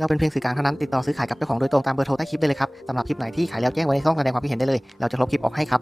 เราเป็นเพียงสื่อกลางเท่านั้นติดต่อซื้อขายกับเจ้าของโดยตรงตามเบอร์โทรใต้คลิปได้เลยครับสำหรับคลิปไหนที่ขายแล้วแจ้งไว้ในช่องแสดงความคิดเห็นได้เลย เราจะลบคลิปออกให้ครับ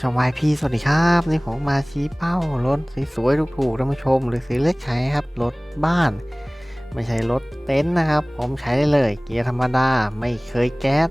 ชมวายพี่สวัสดีครับนี่ผมมาชี้เป้ารถสวยๆถูกๆท่านผู้ชม หรือซื้อเลือกใช้ครับรถบ้าน ไม่ใช่รถเต็นท์นะครับ ผมใช้ได้เลย เกียร์ธรรมดาไม่เคยแก๊ส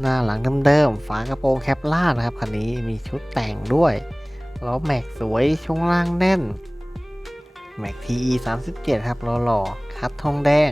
หน้าหลังเดิมๆฝากระโปรงแคปล่านะครับคันนี้มีชุดแต่งด้วยล้อแม็กสวยช่วงล่างแน่น แม็ก TE 37ครับหล่อๆคัดทองแดง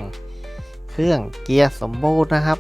เครื่องเกียร์สมบูรณ์นะครับ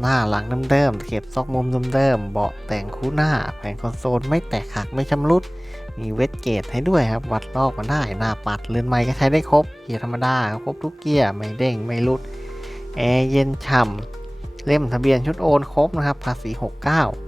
หน้าหลังเดิมๆเก็บซอกมุมเดิมๆเบาะแต่งคู่หน้าแผงคอนโซลไม่แตกหักไม่ชำรุด มีเวทเกตให้ด้วยครับ วัดรอบมาได้หน้าปัดเรือนไม้ก็ใช้ได้ครบ เกียร์ธรรมดาครบทุกเกียร์ไม่เด้งไม่รุดแอร์เย็นฉ่ำเล่มทะเบียนชุดโอนครบนะครับภาษี69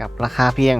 กับราคาเพียง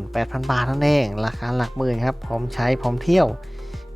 68,000 บาทนั่นเอง ราคาหลักหมื่นครับพร้อมใช้พร้อมเที่ยว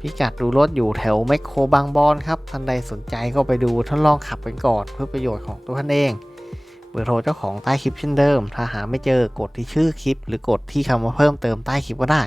พิกัดดูรถอยู่แถวแมคโครบางบอนครับท่านใดสนใจก็ไปดูทดลองขับกันก่อนเพื่อประโยชน์ของตัวท่านเองเบอร์โทรเจ้าของใต้คลิปเช่นเดิม ถ้าหาไม่เจอกดที่ชื่อคลิป หรือกดที่คำว่าเพิ่มเติมใต้คลิปก็ได้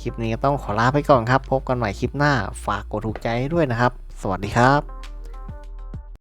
คลิปนี้ต้องขอลาไปก่อนครับ พบกันใหม่คลิปหน้า ฝากกดถูกใจด้วยนะครับ สวัสดีครับ